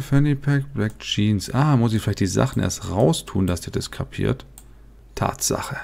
Fanny Pack, Black Jeans. Ah, muss ich vielleicht die Sachen erst raustun, dass der das kapiert? Tatsache.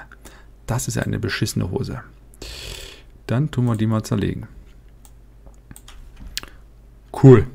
Das ist ja eine beschissene Hose. Dann tun wir die mal zerlegen. Cool.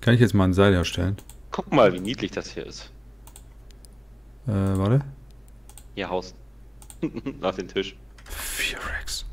Kann ich jetzt mal ein Seil herstellen? Guck mal, wie niedlich das hier ist. Äh, warte. Hier Haus. Nach dem Tisch. Vierex.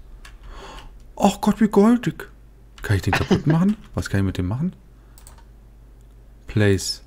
Ach Gott, wie goldig. Kann ich den kaputt machen? Was kann ich mit dem machen? Place.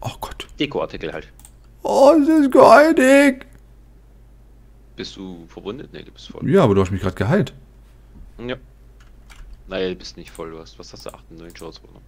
Ach Gott. Dekoartikel halt. Oh, das ist goldig. Bist du verwundet? Nee, du bist voll. Ja, aber du hast mich gerade geheilt. Ja. Nein, du bist nicht voll. Du hast, was hast du? 98 Shorts bekommen.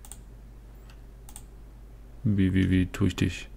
Wie, wie, wie tue ich dich?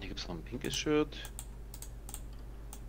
Hier gibt es noch ein pinkes Shirt.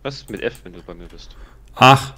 Was ist mit F, wenn du bei mir bist? Ach,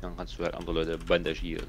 Dann kannst du halt andere Leute bandagieren.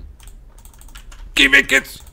geh weg jetzt.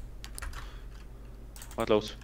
Was los?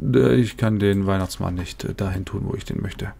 Äh, Ich kann den Weihnachtsmann nicht äh, dahin tun, wo ich den möchte.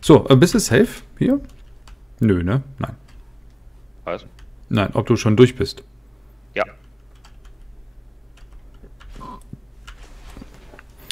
So, äh, bist du safe hier? Nö, ne? Nein. Was? Nein, ob du schon durch bist. Ja.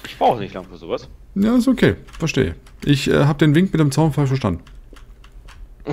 Ich brauche nicht lang für sowas. Ja, ist okay. Verstehe. Ich äh, habe den Wink mit dem Zaunfall verstanden.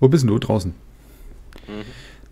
Wo bist denn du? Draußen.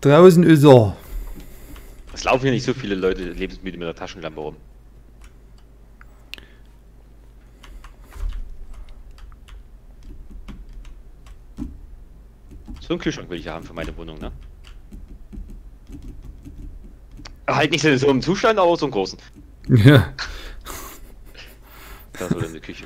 Draußen ist er. Es laufen hier nicht so viele Leute lebensmüde mit der Taschenlampe rum. So einen Kühlschrank will ich ja haben für meine Wohnung, ne? Halt nicht in so einem Zustand, aber so einen großen. Ja. Da soll in die Küche.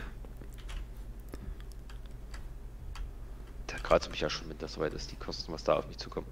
Da kratzt mich ja schon mit, das soweit ist die Kosten, was da auf mich zukommt.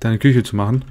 Deine Küche zu machen.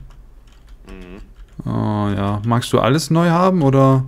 Mhm. Oh ja. Magst du alles neu haben oder?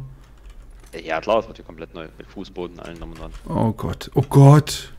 Ja klar, es wird hier komplett neu, mit Fußboden, allen drum und dran. Oh Gott. Oh Gott.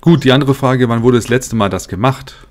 Gut, die andere Frage, wann wurde das letzte Mal das gemacht?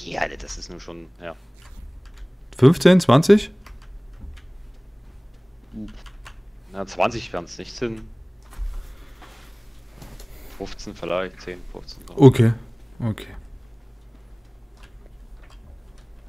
Ja, das ist nur schon, ja. 15, 20? Na, 20 werden es nicht sind. 15 vielleicht, 10, 15. so. Okay. Okay.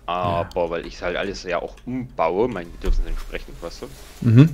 Aber weil ich halt alles ja auch umbaue, meinen Bedürfnissen entsprechend, weißt du? Mhm.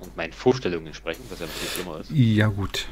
Und meinen Vorstellungen entsprechend, was ja viel schlimmer ist. Ja, gut.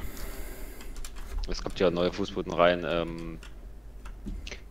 Es kommt ja neue Fußboden rein. Ähm,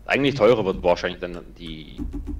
eigentlich teurer wird wahrscheinlich dann die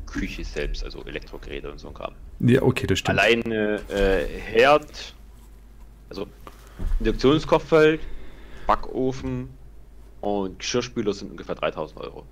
Küche selbst, also Elektrogeräte und so ein Kram. Ja, okay, das stimmt. Alleine äh, Herd, also Induktionskochfeld, Backofen und Geschirrspüler sind ungefähr 3000 Euro.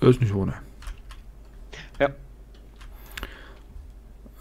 Ist nicht ohne. Ja.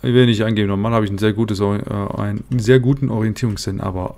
Ich will nicht angeben, normal habe ich ein sehr gutes, äh, einen sehr guten Orientierungssinn, aber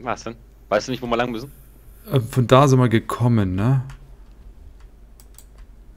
Was denn? Weißt du nicht, wo wir lang müssen? äh, von da sind wir gekommen, ne?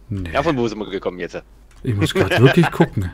Nee. Ja, von wo sind wir gekommen jetzt? Ich muss gerade wirklich gucken.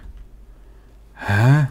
Hä?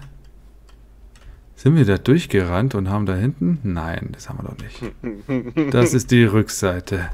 Sind wir da durchgerannt und haben da hinten? Nein, das haben wir doch nicht. Das ist die Rückseite.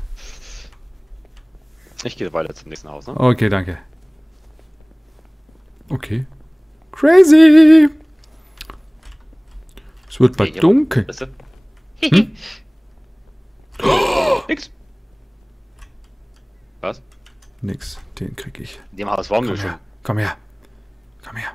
Ich gehe weiter zum nächsten Haus, ne? Okay, danke. Okay. Crazy! Es wird bald hier- dunkel. Hm? Nix. Was? Nix, den krieg ich. Dem Haus waren wir schon. komm her. Komm her.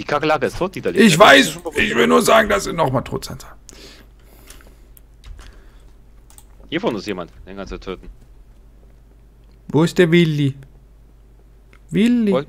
Die Kakerlake ist tot, die da lebt. Ich weiß, ich will nur sagen, dass sie nochmal tot sein soll. Hier vorne ist jemand, den kannst du töten. Wo ist der Willi? Willi.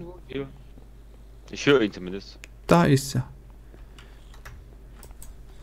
Ich höre ihn zumindest. da ist er.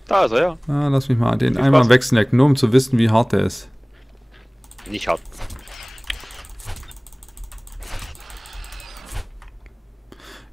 Da ist er, ja. Ah, lass mich mal den Viel einmal Spaß. wegsnacken, nur um zu wissen, wie hart der ist. Nicht hart.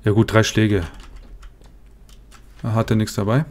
Ja gut, drei Schläge. Hat er nichts dabei?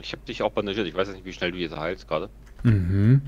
Ich habe dich auch bandagiert. Ich weiß jetzt nicht, wie schnell du jetzt heilst gerade. Mhm.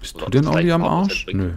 Bist Oder du denn auch gleich am Arsch? Nö.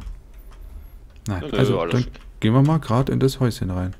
Nein, Nö, also dann schick. gehen wir mal gerade in das Häuschen rein.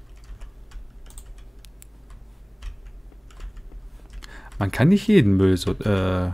Man kann nicht jeden Müll so äh,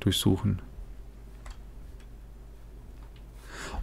durchsuchen.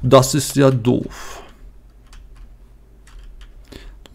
Das ist ja doof.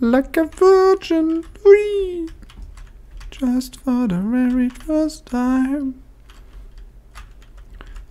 Like a virgin, ui. Just for the very first time.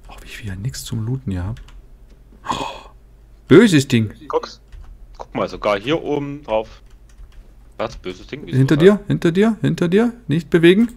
Ach, wie ich wieder nichts zum Looten hier hab. Oh, böses Ding. Guck's. Guck mal, sogar hier oben drauf. Was? Böses Ding? Wieso? Hinter dir, hinter dir, hinter dir. Nicht bewegen.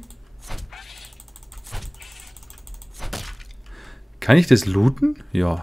Kann ich das looten? Ja.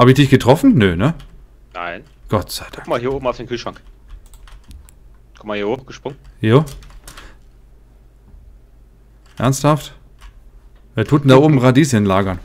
Habe ich dich getroffen? Nö, ne? Nein. Gott sei Guck Dank. mal hier oben auf den Kühlschrank. Guck mal hier hoch, gesprungen. Jo. Ernsthaft? Wer tut denn da oben Radieschen lagern?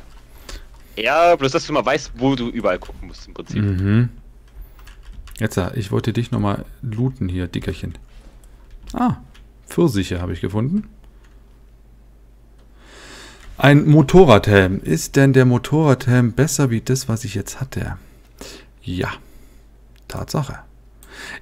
Ja, bloß dass du mal weißt, wo du überall gucken musst im Prinzip. Mhm. Jetzt, äh, ich wollte dich nochmal looten hier, Dickerchen. Ah, Pfirsiche habe ich gefunden. Ein Motorradhelm. Ist denn der Motorradhelm besser wie das, was ich jetzt hatte? Ja, Tatsache.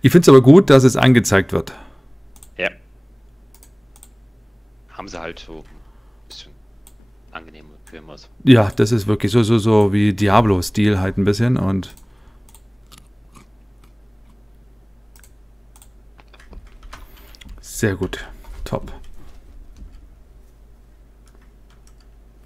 Ich finde es aber gut, dass es angezeigt wird. Ja. Haben sie halt so ein bisschen angenehm für immer. so. Ja, das ist wirklich so, so, so wie Diablo-Stil halt ein bisschen und. Sehr gut. Top.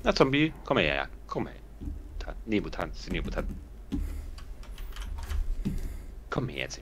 Na, Zombie, komm her, ja. Komm her. Nee, Mutant, sind nee, Mutanten. Komm her jetzt.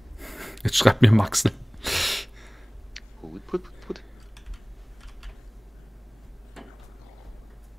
Jetzt schreibt mir Max. Put, put, put, put.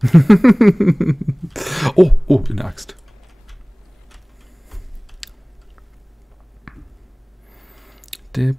Oh, oh, eine Axt. Der?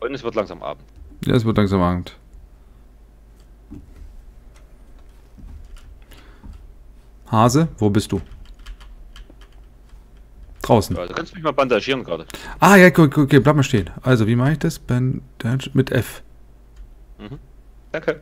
Und es wird langsam Abend. Ja, es wird langsam Abend. Hase, wo bist du? Draußen. Ja, du kannst mich mal bandagieren gerade. Ah, ja, okay, okay, bleib mal stehen. Also, wie mache ich das? Bandage mit F. Danke.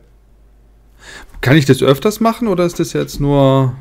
Kann ich das öfters machen oder ist das jetzt nur.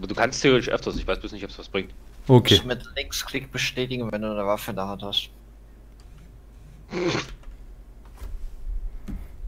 Du kannst theoretisch öfters, ich weiß bloß nicht, ob es was bringt. Okay. Mit Rechtsklick bestätigen, wenn du eine Waffe in der Hand hast.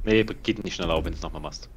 Nee, geht nicht schneller, wenn du es nochmal machst.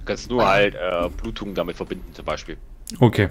Du kannst nur halt äh, Blutungen damit verbinden, zum Beispiel. Okay.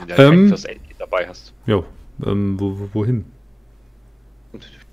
Wenn du halt Ähm. Aid Kit dabei hast. Jo. Ähm, wo, wo, wohin?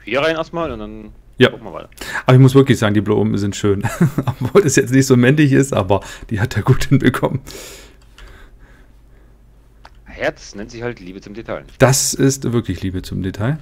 Hier rein erstmal und dann Ja. gucken wir weiter. Aber ich muss wirklich sagen, die Blumen sind schön. Obwohl das jetzt nicht so männlich ist, aber die hat er gut hinbekommen. Herz nennt sich halt Liebe zum Detail. Das ist wirklich Liebe zum Detail.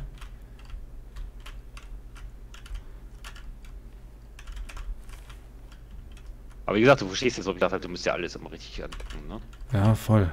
Aber wie gesagt, du verstehst jetzt, was ich gedacht habe, du musst ja alles immer richtig angucken, ne? Ja, voll.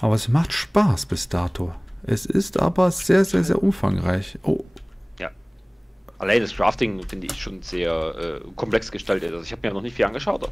Aber es macht Spaß bis dato. Es ist aber sehr, sehr, sehr umfangreich. Oh, Ja. Allein das Crafting finde ich schon sehr äh, komplex gestaltet. Also ich habe mir noch nicht viel angeschaut.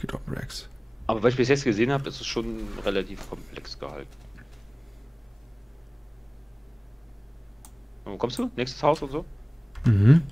Pick Rex. Aber was ich bis jetzt gesehen habe, ist es schon relativ komplex gehalten. Wo kommst du? Nächstes Haus und so? Mhm.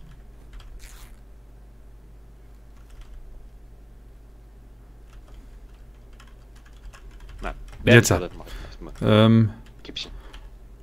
Nein. Jetzt. Ähm,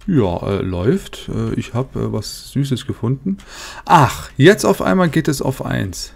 ja, äh, läuft. Äh, ich habe äh, was Süßes gefunden. Ach, jetzt auf einmal geht es auf 1.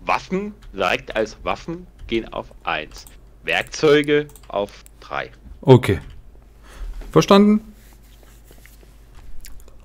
Waffen direkt als Waffen gehen auf 1. Werkzeuge auf 3. Okay. Verstanden?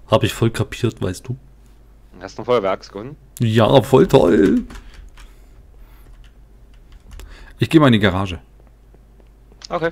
Habe ich voll kapiert, weißt du? Hast du ein Feuerwerksgun? Ja, voll toll. Ich gehe mal in die Garage. Okay.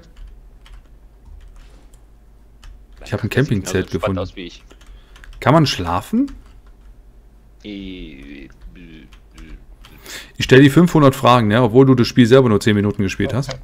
Ich hab ein Campingzelt gefunden. Aus wie ich. Kann man schlafen? I- Ich stelle die 500 Fragen, ja, obwohl du das Spiel selber nur 10 Minuten gespielt hast.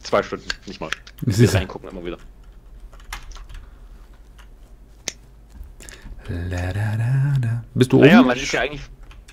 Zwei Stunden, nicht mal. Wir ist- reingucken immer wieder. La, da, da, da. Bist du oben? Naja, man ist ja eigentlich.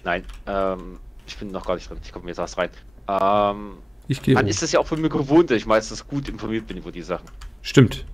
Nein, ähm, ich bin noch gar nicht drin. Ich komme jetzt erst rein. Ähm, ich gehe man oben. ist es ja auch von mir gewohnt, dass ich meistens gut informiert bin über die Sachen. Stimmt.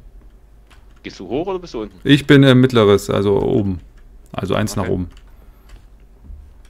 Gehst du hoch oder bist du unten? Ich bin äh, mittleres, also oben. Also eins nach Okay. oben.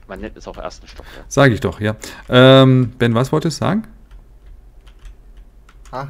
Man nennt es auch ersten Stock. Ja. Sage ich doch, ja. Ähm, ben, was wolltest du sagen? Ha?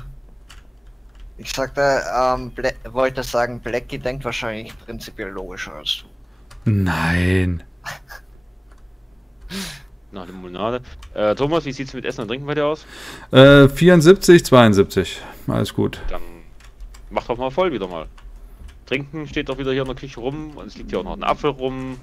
Ich sagte, ähm, Bla wollte sagen, Blackie denkt wahrscheinlich prinzipiell logischer als du. Nein. Limonade. Äh, Thomas, wie sieht's mit Essen und Trinken bei dir aus? Äh, 74, 72. Alles gut. Dann mach doch mal voll wieder mal. Trinken steht doch wieder hier in der Küche rum und es liegt hier auch noch ein Apfel rum.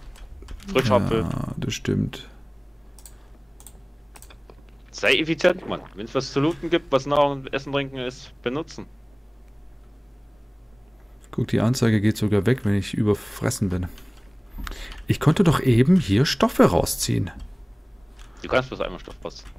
Frischapfel. Ja, das stimmt. Sei effizient, Mann. Wenn es was zu looten gibt, was nach Essen trinken ist, benutzen. Guck, die Anzeige geht sogar weg, wenn ich überfressen bin. Ich konnte doch eben hier Stoffe rausziehen. Du kannst bloß einmal Stoff basteln.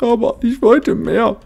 Aber ich wollte mehr.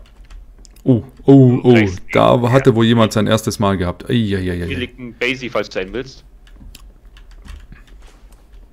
Oh, oh, oh. Da hatte wohl jemand sein erstes Mal gehabt. Hier Eieieiei. liegt ein Basie, falls du einen willst.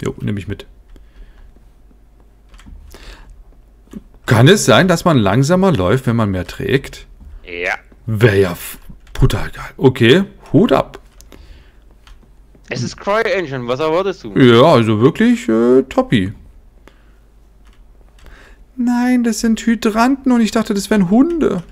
Jo, nehme ich mit. Kann es sein, dass man langsamer läuft, wenn man mehr trägt? Ja. Wäre ja brutal geil. Okay, Hut ab. Es ist CryEngine, was erwartest du? Ja, also wirklich äh, toppi. Nein, das sind Hydranten und ich dachte, das wären Hunde.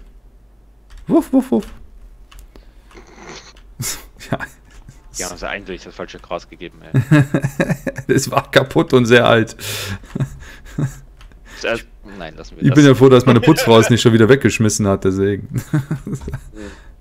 Wuff, wuff, wuff. ja, Die haben uns ja eindeutig das falsche Gras gegeben. Ey. das war kaputt und sehr alt. Das- Nein, lassen wir Ich das. bin ja froh, dass meine Putzfrau es nicht schon wieder weggeschmissen hat, deswegen.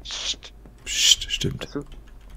Psst. Psst, stimmt. Weißt du?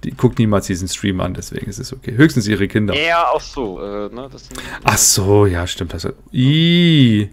Die guckt niemals diesen Stream an, deswegen ist es okay. Höchstens ihre Kinder. Ja, auch so. Äh, ne, das sind, Ach so, ja, stimmt. Das Ih.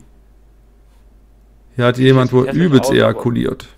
Hier hat jemand wohl übelst ejakuliert.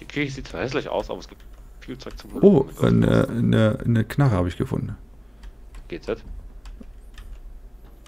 Die Küche sieht zwar hässlich aus, aber es gibt viel Zeug zum Oh, eine, eine, eine Knarre habe ich gefunden. GZ.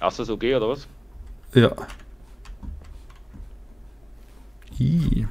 Erstes OG oder was? Ja. Ih.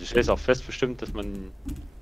Also ich stellst auch fest bestimmt, dass man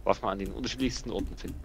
Waffen an den unterschiedlichsten Orten findet.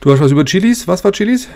Du hast was über Chilis? Was war Chilis?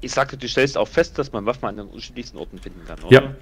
Ich sagte, du stellst auch fest, dass man Waffen an den unterschiedlichsten Orten finden kann, oder? Ja.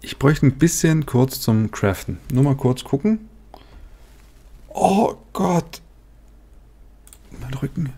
Ich bräuchte ein bisschen kurz zum Craften. Nur mal kurz gucken. Oh Gott. Mein Rücken.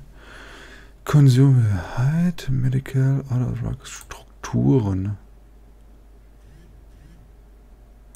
Consume Height, Medical, Other Drugs, Strukturen.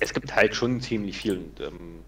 Es gibt halt schon ziemlich viel. Und, ähm,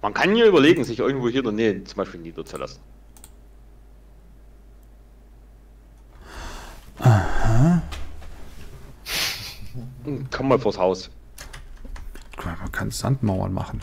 man kann ja überlegen, sich irgendwo hier in der Nähe zum Beispiel niederzulassen. Aha. Komm mal vors Haus. Man kann Sandmauern machen.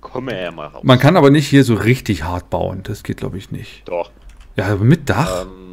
Komm ja mal raus. Man kann aber nicht hier so richtig hart bauen. Das geht, glaube ich, nicht. Doch. Ja, aber mit Dach? Ähm.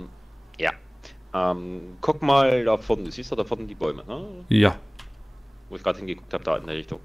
Ähm, guck mal da vorne. Du siehst ja da vorne die Bäume, ne? Ja. Wo ich gerade hingeguckt habe, da in der Richtung.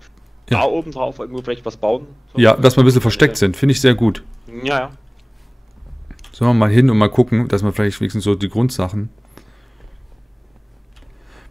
Ja. Da oben drauf irgendwo vielleicht was bauen. So. Ja, dass wir ein bisschen versteckt sind. Finde ich sehr gut. Ja, ja. Sollen wir mal hin und mal gucken, dass wir vielleicht wenigstens so die Grundsachen.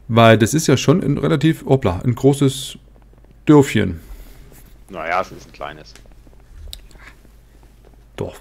Weil das ist ja schon ein relativ, hoppla, ein großes Dörfchen. Naja, es ist ein kleines. Dorf.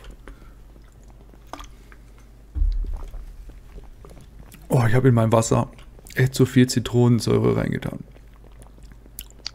Oh, ich habe in mein Wasser echt so viel Zitronensäure reingetan.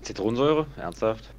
Zitronensäure? Ernsthaft?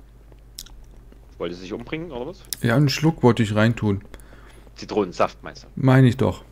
Wollte sie sich umbringen oder was? Ja, einen Schluck wollte ich reintun. Zitronensaft meinst du? Meine ich doch.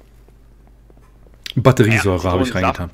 Batteriesäure Ja, habe ich reingetan.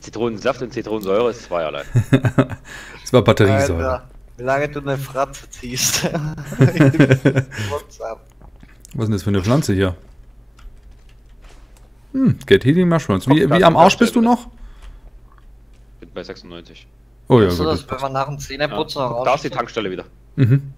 Zitronensaft und Zitronensäure ist zweierlei. Es war Batteriesäure. Alter, wie lange du eine Fratze ziehst. Was ist denn das für eine Pflanze hier? Hm, Get Healing Mushrooms. Wie, wie am Arsch bist du noch? Bin bei 96. Oh ja, so, Das wenn man nach dem Zähneputzen Ja. Da ist die Tankstelle wieder. mhm.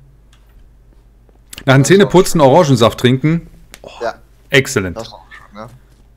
Nach dem Zähneputzen Orangensaft trinken. Ja, Excellent. das auch schon, ne?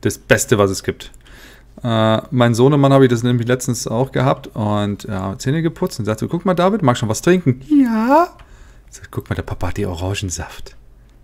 Das Beste, was es gibt. Äh, mein Sohnemann habe ich das nämlich letztens auch gehabt und ja, Zähne geputzt und sagte, guck mal David, magst du schon was trinken? Ja. Ich sag, guck mal, der Papa hat die Orangensaft.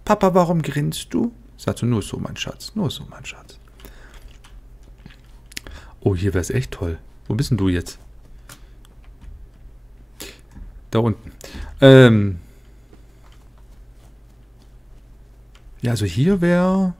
Papa, warum grinst du? Sagst du, nur so, mein Schatz, nur so, mein Schatz. Oh, hier wäre es echt toll. Wo bist denn du jetzt? Da unten. Ähm. Ja, also hier wäre...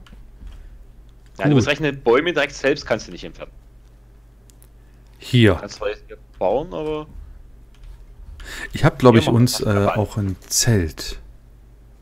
Ja, du musst rechnen, Bäume direkt selbst kannst du nicht entfernen. Hier. Kannst zwar hier bauen, aber Ich habe, glaube ich, uns äh, auch ein Zelt.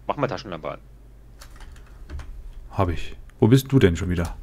mach mal Taschenlampe an. habe ich. Wo bist du denn schon wieder?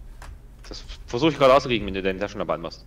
Versuche ich gerade auszukriegen, wenn du deine Taschenlampe anmachst.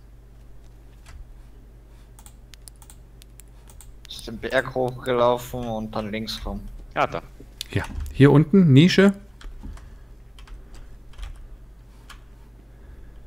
Ist den Berg hochgelaufen und dann links rum. Ja, da. Ja, hier unten, Nische.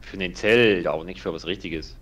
Für den Zelt, auch nicht für was Richtiges.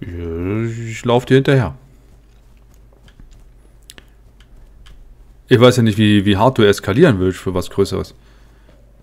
Ich laufe dir hinterher. Ich weiß ja nicht, wie, wie hart du eskalieren willst für was Größeres.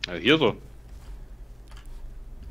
Ja, hier so.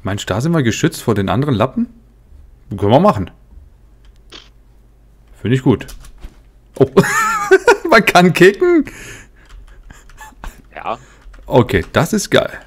Meinst du, da sind wir geschützt vor den anderen Lappen? Können wir machen. Finde ich gut. Oh. Man kann kicken? Ja. Okay, das ist geil.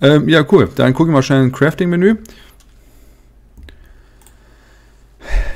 Ähm, ja, cool. Dann gucken wir schnell ein Crafting-Menü.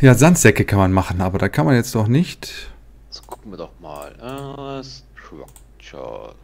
Ja, Sandsäcke kann man machen, aber da kann man jetzt doch nicht... Jetzt gucken wir doch mal. Äh, Structure.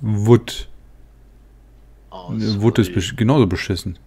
Wood. Aus Wood ist Holz. besch genauso beschissen.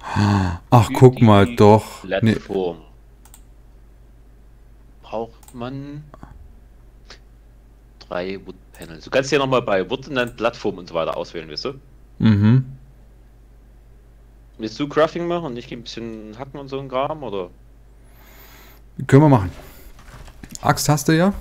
Ach, guck mal, doch. Nee, Plattform. Braucht man drei Wood Panels. Du kannst ja nochmal bei Wood und dann Plattform und so weiter auswählen, weißt du? mhm. Willst du Crafting machen und ich ein bisschen hacken und so ein Kram oder? Können wir machen. Axt hast du ja?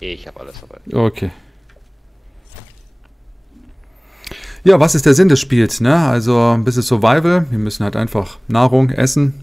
Ich habe alles dabei. Okay. Ja, was ist der Sinn des Spiels? Ne? Also ein bisschen Survival. Wir müssen halt einfach Nahrung essen,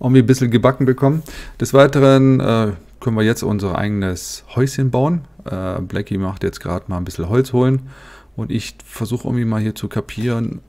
irgendwie ein bisschen gebacken bekommen. Des Weiteren äh, können wir jetzt unser eigenes Häuschen bauen. Äh, Blackie macht jetzt gerade mal ein bisschen Holz holen. Und ich versuche irgendwie mal hier zu kapieren,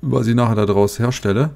was ich nachher daraus herstelle.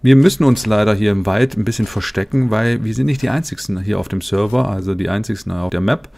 Wir müssen uns leider hier im Wald ein bisschen verstecken, weil wir sind nicht die einzigsten hier auf dem Server, also die einzigsten auf der Map.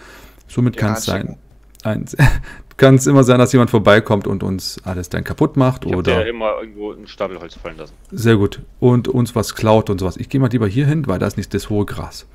Somit kann es sein, einzigen. ein, kann es immer sein, dass jemand vorbeikommt und uns alles dann kaputt macht Ich oder ja immer irgendwo ein Stapel Holz fallen lassen. sehr gut und uns was klaut und sowas. Ich gehe mal lieber hier hin, weil da ist nicht das hohe Gras.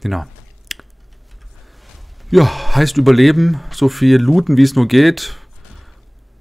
Genau. Ja, heißt überleben, so viel looten, wie es nur geht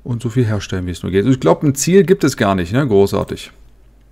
und so viel herstellen, wie es nur geht. Also ich glaube, ein Ziel gibt es gar nicht, ne? Großartig.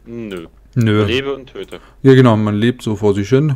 Nö. Nö. Lebe und töte. Ja, genau, man lebt so vor sich hin.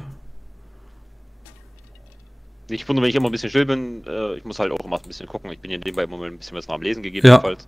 Ich wundere, wenn ich immer ein bisschen still bin. Äh, ich muss halt auch immer ein bisschen gucken. Ich bin hier nebenbei im Moment ein bisschen was nach am Lesen gegebenenfalls.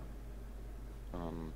Ja. Ähm,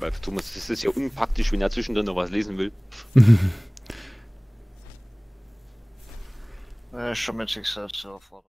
weil für Thomas ist es ja unpraktisch, wenn er zwischendrin noch was lesen will. Äh, schon mit Success sofort.